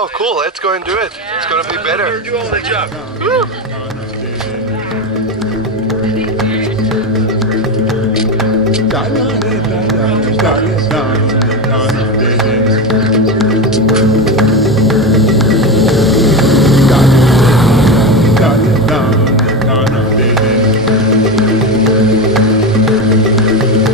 Oh, cool. Let's go and do it. It's gonna be better. Do all the job. How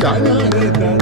Ghana.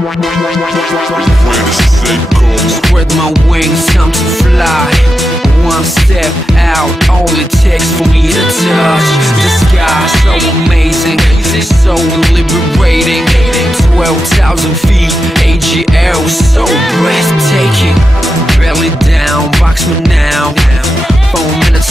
Spread my wings, time to fly. One step out, all it takes for me to touch the sky. So amazing, so liberating. 12,000 feet, AGL, so breathtaking. Belly down, box me now.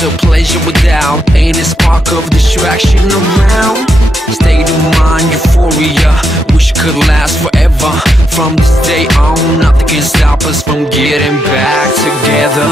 Of pleasure without any spark of distraction around. State of mind, euphoria, wish could last forever. From this day on, nothing can stop us from getting back together.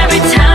Every time